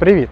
Привіт!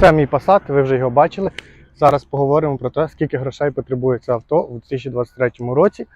Це мій Passat, ви вже його бачили. Зараз поговоримо про те, скільки грошей потребує це авто у 2023 році.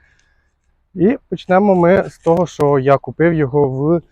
І почнемо ми з того, що я купив його в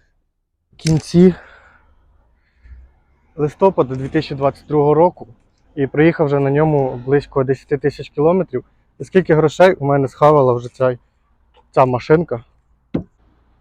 кінці листопада 2022 року і приїхав вже на ньому близько 10 тисяч кілометрів. І скільки грошей у мене схавала вже ця, ця машинка.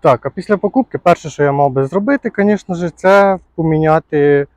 Так, а після покупки, перше, що я мав би зробити, звісно ж, це поміняти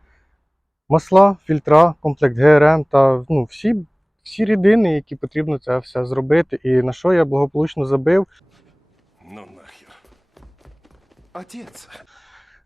масла, фільтра, комплект ГРМ та ну, всі, всі рідини, які потрібно це все зробити. І на що я благополучно забив, Ну нахер. Отец.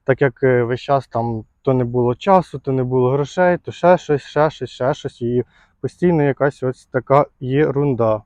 так як е, весь час там то не було часу, то не було грошей, то ще щось, ще щось, ще щось. І постійно якась ось така єрунда.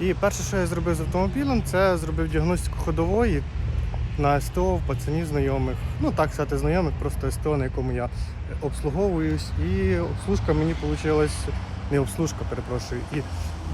І перше, що я зробив з автомобілем, це зробив діагностику ходової на СТО в пацанів знайомих. Ну так сказати, знайомих, просто СТО, на якому я обслуговуюсь. І обслужка мені вийшла, не обслужка, перепрошую, і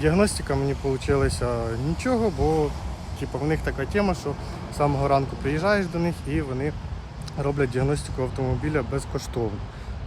діагностика мені вийшла нічого, бо типу, в них така тема, що з самого ранку приїжджаєш до них і вони роблять діагностику автомобіля безкоштовно.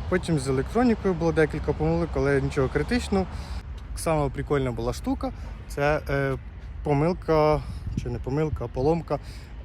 Потім з електронікою було декілька помилок, але нічого критичного. Саме прикольна була штука це е, помилка, чи не помилка, а поломка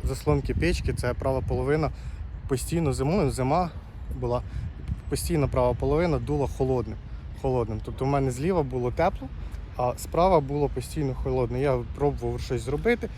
заслонки печки. Це права половина постійно зимою, зима була, постійно права половина дула холодним. холодним. Тобто в мене зліва було тепло, а справа було постійно холодне. Я пробував щось зробити,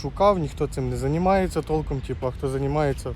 шукав, ніхто цим не займається толком, типу, а хто займається,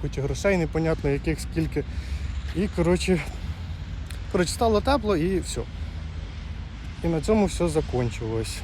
хоч і грошей непонятно, яких скільки. І коротше, коротше стало тепло і все. І на цьому все закінчилось.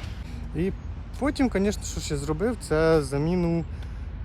І потім, звісно, що ще зробив, це заміну,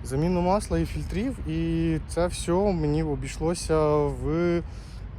заміну масла і фільтрів. І це все мені обійшлося в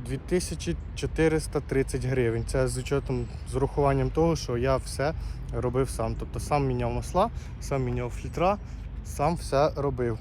2430 гривень. Це з учетом з урахуванням того, що я все робив сам. Тобто сам міняв масла, сам міняв фільтра, сам все робив.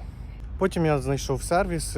Потім я знайшов сервіс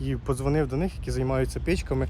і подзвонив до них, які займаються печками,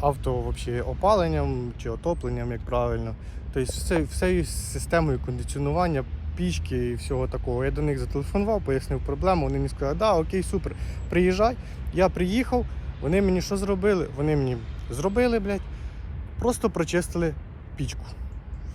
авто вообще, опаленням чи отопленням, як правильно. Тобто все, всею системою кондиціонування, пічки і всього такого. Я до них зателефонував, пояснив проблему. Вони мені сказали, да, окей, супер, приїжджай. Я приїхав, вони мені що зробили? Вони мені зробили, блядь, просто прочистили пічку.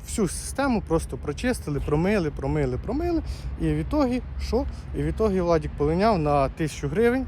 Всю систему просто прочистили, промили, промили, промили. І в ітогі що? І в ітогі Владік полиняв на 1000 гривень.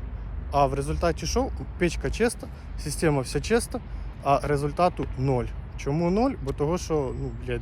А в результаті що? Печка чиста, система вся чиста, а результату ноль. Чому ноль? Бо того, що, ну, блядь,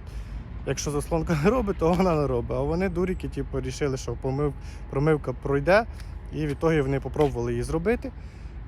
якщо заслонка не робить, то вона не робить. А вони дуріки, типу, рішили, що помив, промивка пройде, і в ітогі вони попробували її зробити.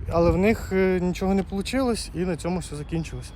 Але в них е, нічого не вийшло, і на цьому все закінчилося.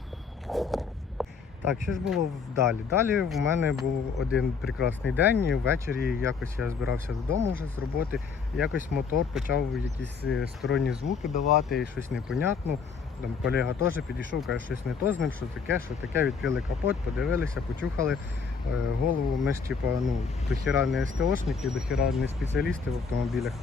Так, що ж було далі? Далі в мене був один прекрасний день, і ввечері якось я збирався додому вже з роботи. Якось мотор почав якісь е, сторонні звуки давати, щось непонятно. Там колега теж підійшов, каже, щось не то з ним, що таке, що таке. Відкрили капот, подивилися, почухали е, голову. Ми ж типу, ну, дохіра не СТОшники, дохіра не спеціалісти в автомобілях.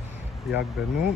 Якби, ну,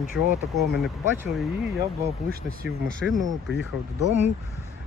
нічого такого ми не побачили, і я благополучно сів в машину, поїхав додому.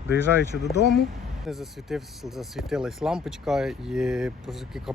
Доїжджаючи додому, засвітив, засвітилась лампочка, і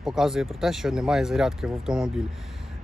показує про те, що немає зарядки в автомобілі.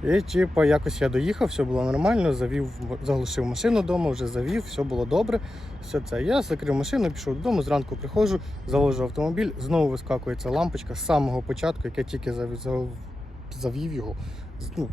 І типу, якось я доїхав, все було нормально, завів, заглушив машину вдома, вже завів, все було добре. Все це. Я закрив машину, пішов додому, зранку приходжу, завожу автомобіль, знову вискакує ця лампочка з самого початку, як я тільки завів, його, ну,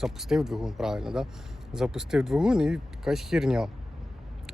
запустив двигун, правильно, да? запустив двигун і якась херня.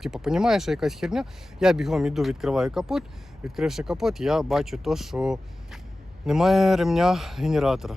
Типу, розумієш, що якась херня. Я бігом іду, відкриваю капот. Відкривши капот, я бачу то, що немає ремня генератора.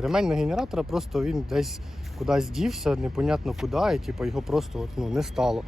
Ремень на генератора просто він десь кудись дівся, непонятно куди, і типу, його просто ну, не стало.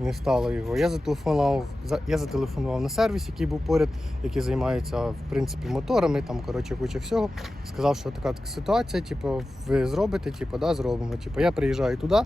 Не стало його. Я зателефонував, за- я зателефонував на сервіс, який був поряд, який займається в принципі моторами, там коротше куча всього. Сказав, що така, така ситуація, типу, ви зробите, типу, да, зробимо. Типу, я приїжджаю туди.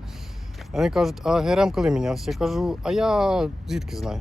Вони кажуть, а ГРМ коли мінявся? Я кажу, а я звідки знаю?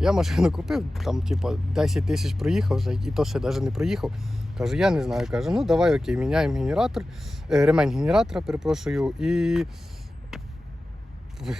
Я машину купив, там, типу, 10 тисяч проїхав вже, і то ще навіть не проїхав. Кажу, я не знаю. Кажу, ну давай окей, міняємо генератор, е, ремень генератора, перепрошую, і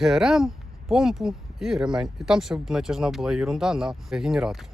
ГРМ, помпу і ремень. І там ще натяжна була ерунда на генератор.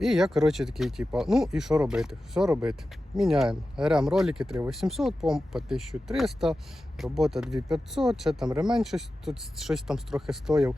І я, коротше, такий, типу, ну і що робити? Що робити? Міняємо. РМ ролики 3800, помпа 1300, робота 2500, ще там ремень щось, тут щось там трохи стояв.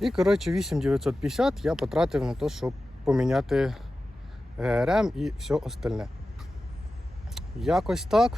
І, коротше, 8950 я потратив на те, щоб поміняти ГРМ і все остальне. Якось так.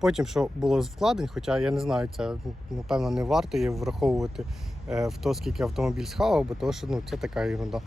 Потім, що було з вкладень, хоча я не знаю, це напевно не варто є враховувати е, в то, скільки автомобіль схавав, бо того, що ну, це така ерунда.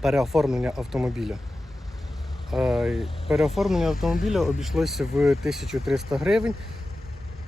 Переоформлення автомобіля. Е, Переоформлення автомобіля обійшлося в 1300 гривень.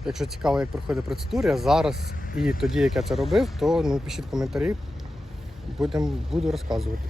Якщо цікаво, як проходить процедура, зараз і тоді, як я це робив, то ну, пишіть коментарі, будем, буду розказувати.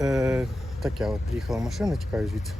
Е, таке от приїхала машина, тікаю звідси.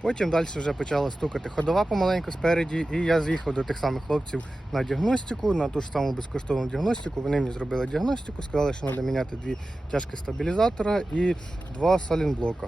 Потім далі вже почала стукати ходова помаленьку спереді, і я з'їхав до тих самих хлопців на діагностику, на ту ж саму безкоштовну діагностику. Вони мені зробили діагностику, сказали, що треба міняти дві тяжкі стабілізатора і два салінблока.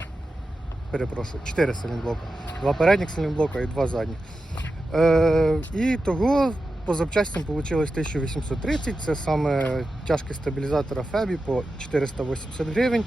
Перепрошую, чотири салінблока. Два передніх салінблока і два задніх. Е, і того по запчастям вийшло 1830. Це саме тяжкі стабілізатора Фебі по 480 гривень.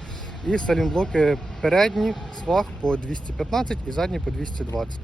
І салінблоки передні свах по 215 і задні по 220.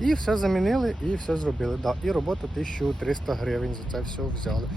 І все замінили і все зробили. Да, і робота 1300 гривень за це все взяли.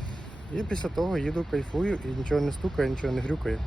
І після того їду, кайфую і нічого не стукає, нічого не грюкає.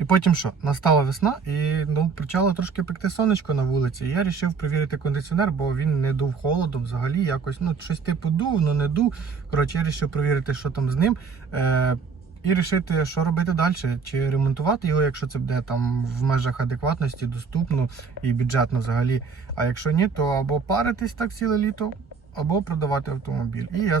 І потім що? Настала весна і ну, почало трошки пекти сонечко на вулиці. І я вирішив перевірити кондиціонер, бо він не дув холодом взагалі. Якось ну, щось типу дув, але не дув. Коротше, я вирішив перевірити, що там з ним. Е, і вирішити, що робити далі, чи ремонтувати його, якщо це буде там в межах адекватності, доступно і бюджетно взагалі. А якщо ні, то або паритись так ціле літо, або продавати автомобіль. І я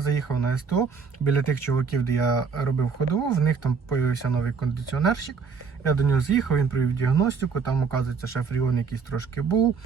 заїхав на СТО біля тих чуваків, де я робив ходову. В них там з'явився новий кондиціонерщик. Я до нього з'їхав, він провів діагностику. Там, оказується, ще фріон якийсь трошки був.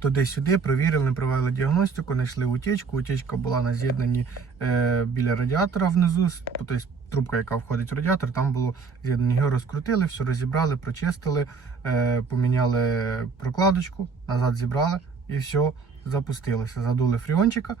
Туди-сюди провірили, провели діагностику, знайшли утічку. Утічка була на з'єднанні е, біля радіатора внизу, тобто трубка, яка входить в радіатор, там було з'єднання. Його розкрутили, все розібрали, прочистили, е, поміняли прокладочку, назад зібрали і все запустилося. Задули фріончика.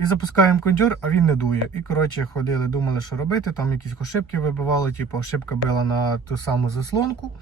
І запускаємо кондьор, а він не дує. І коротше ходили, думали, що робити. Там якісь ошибки вибивали, типу ошибка била на ту саму заслонку.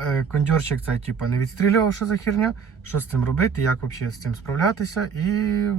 Е, Кондьорчик цей типу, не відстрілював, що за херня, що з цим робити, як взагалі з цим справлятися. І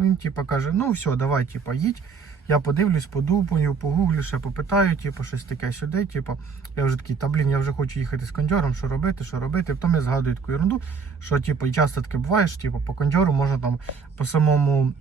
він типу, каже: ну все, давай, типу, їдь. Я подивлюсь, подумаю, погуглю, ще попитаю, типу, щось таке сюди. Типу, я вже такий, та блін, я вже хочу їхати з кондьором, що робити, що робити. Потім я згадую таку ерунду, що типу, часто таке буває, що типу, по кондьору можна там по самому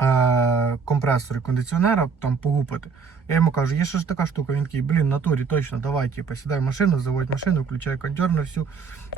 е- компресорі кондиціонера там погупати. Я йому кажу, є ще ж така штука. Він такий, блін, натурі, точно, давай, типу, сідай в машину, заводь машину, включай кондьор на всю.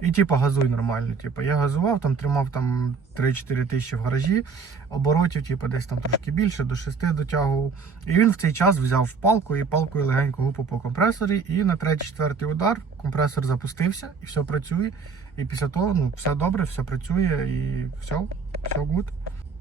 І типу, газуй нормально. Типу, я газував, там тримав там 3-4 тисячі в гаражі, оборотів, типу, десь там трошки більше, до 6 дотягував. І він в цей час взяв палку і палкою легенько гупав по компресорі. І на третій-четвертий удар компресор запустився і все працює. І після того ну, все добре, все працює і все, все гуд.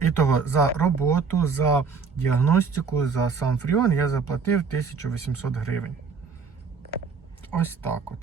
І за роботу, за діагностику, за сам фріон я заплатив 1800 гривень. Ось так от.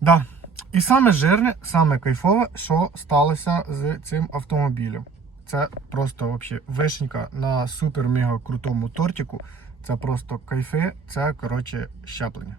Да. І саме жирне, саме кайфове, що сталося з цим автомобілем. Це просто вообще вишенька на супер-мега крутому тортику. Це просто кайфи, це коротше щеплення.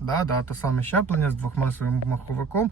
Да, да, то саме щеплення з двохмасовим маховиком.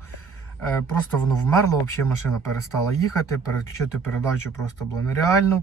Е, Просто воно вмерло, взагалі машина перестала їхати, переключити передачу просто було нереально.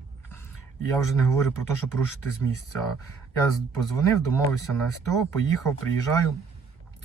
Я вже не говорю про те, що порушити з місця. Я позвонив, домовився на СТО, поїхав, приїжджаю.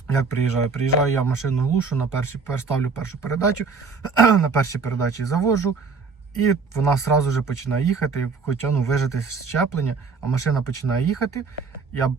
Як приїжджаю? Приїжджаю, я машину глушу, на перші, пер- ставлю першу передачу, на першій передачі завожу, і вона одразу же починає їхати, хоча ну, вижити з щеплення, а машина починає їхати. Я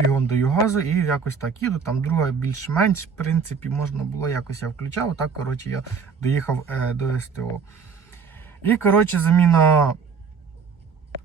бігом даю газу і якось так їду. Там друга більш-менш, в принципі, можна було якось я включав. Так, коротше, я доїхав е, до СТО. І, коротше, заміна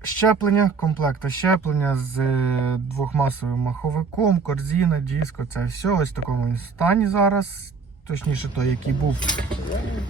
щеплення, комплекта щеплення з е, двохмасовим маховиком, корзина, диско, це все ось в такому стані зараз. Точніше, той, який був.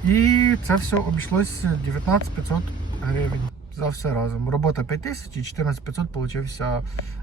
І це все обійшлось 19 500 гривень за все разом. Робота 5 тисяч і 14 500 получився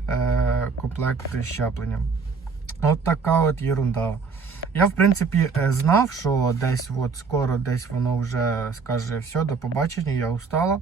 е, комплект щеплення. От така от єрунда. Я, в принципі, е, знав, що десь от скоро десь воно вже скаже все, до побачення, я устала.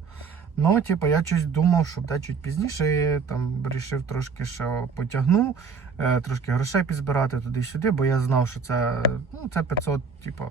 Ну, типу, я щось думав, що буде чуть пізніше. Там вирішив трошки ще потягну, е, трошки грошей підзбирати туди-сюди, бо я знав, що це, ну, це 500, типу,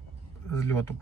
з льоту.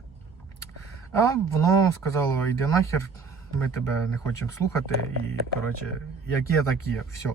А воно сказало, йди нахер, ми тебе не хочемо слухати. І, коротше, як є, так є. Все.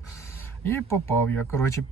І попав я. Коротше,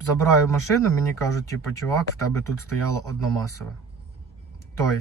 забираю машину, мені кажуть, типу, чувак, в тебе тут стояло одномасове. Тобто,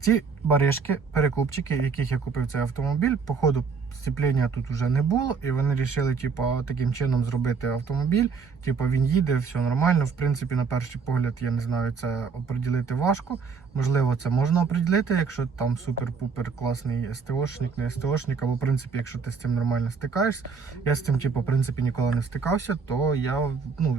ці баришки, перекупчики, яких я купив цей автомобіль, по ходу сцеплення тут вже не було, і вони вирішили, типу, таким чином зробити автомобіль. Типу, він їде, все нормально. В принципі, на перший погляд, я не знаю, це оприділити важко. Можливо, це можна оприділити, якщо там супер-пупер класний СТОшник, не СТОшник, або в принципі, якщо ти з цим нормально стикаєшся. Я з цим, типу, в принципі, ніколи не стикався, то я, ну,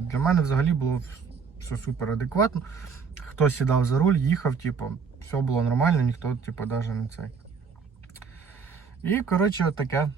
для мене взагалі було все супер адекватно. Хто сідав за руль, їхав, типу, все було нормально, ніхто, типу, навіть не цей. І, коротше, отаке.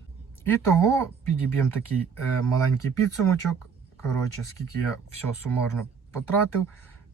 І того підіб'ємо такий е, маленький підсумочок. Коротше, скільки я все сумарно потратив,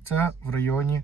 це в районі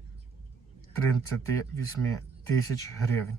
38 тисяч гривень.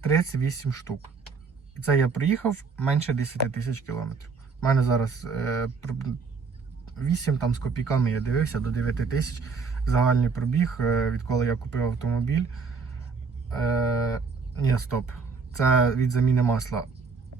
38 штук. Це я приїхав менше 10 тисяч кілометрів. У мене зараз е, 8 там з копійками я дивився до 9 тисяч загальний пробіг, е, відколи я купив автомобіль. Е, ні, стоп. Це від заміни масла.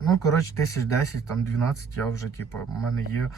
Ну, коротше, тисяч 10, там 12 я вже, типу, в мене є.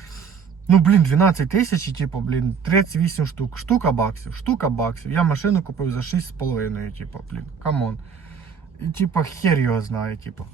Ну, блін, 12 тисяч і, типу, блін, 38 штук. Штука баксів, штука баксів. Я машину купив за 6,5, типу, блін, камон. І, типу, хер його знає, типу.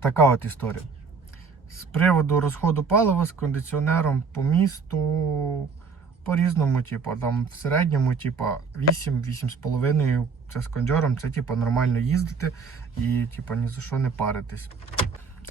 Така от історія. З приводу розходу палива з кондиціонером по місту по-різному, типу, там в середньому, типу, 8-8,5 це з кондьором, це типу, нормально їздити і типу, ні за що не паритись.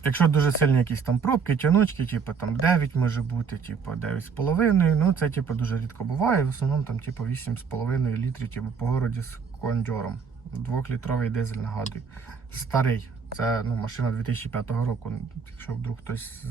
Якщо дуже сильні якісь там пробки, тянучки, типу там 9 може бути, типу 9,5, ну це типу дуже рідко буває. В основному там типу 8,5 літрів типу, по городі з кондьором. Двохлітровий дизель нагадую. Старий. Це ну, машина 2005 року, якщо вдруг хтось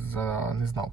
не знав.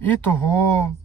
І того,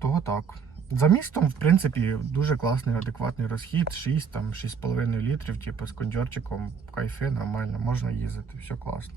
того так. За містом, в принципі, дуже класний, адекватний розхід. 6, там 6,5 літрів, типу, з кондьорчиком, кайфи, нормально, можна їздити, все класно.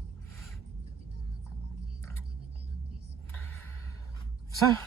Все,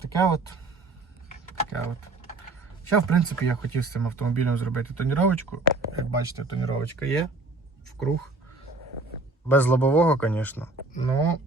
таке от. Таке от. Ще, в принципі, я хотів з цим автомобілем зробити тоніровочку. Як бачите, тоніровочка є в круг. Без лобового, звісно. Ну,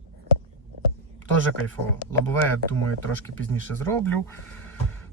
теж кайфово. Лобове, я думаю, трошки пізніше зроблю.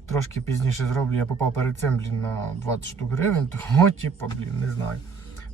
Трошки пізніше зроблю. Я попав перед цим, блін, на 20 штук гривень, тому, типу, блін, не знаю.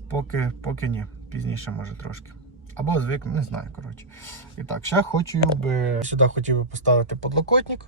Поки, поки ні. Пізніше може трошки. Або звикну, не знаю, коротше. І так, ще хочу би. Сюди хотів би поставити подлокотник.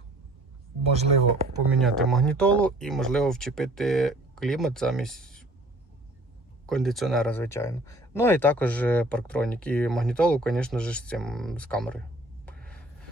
Можливо, поміняти магнітолу і, можливо, вчепити клімат замість кондиціонера, звичайно. Ну і також е, парктронік. І магнітолу, звісно ж, з цим з камерою.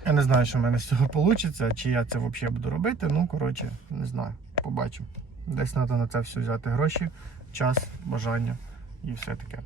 Я не знаю, що в мене з цього вийде, чи я це взагалі буду робити. Ну, коротше, не знаю. Побачимо. Десь треба на це все взяти гроші, час, бажання і все таке.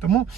Тому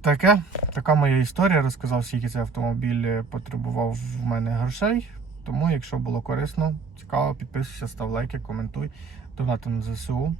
таке, така моя історія. Розказав, скільки цей автомобіль потребував в мене грошей. Тому, якщо було корисно, цікаво, підписуйся, став лайки, коментуй. Донати на ЗСУ.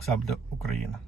Все буде Україна.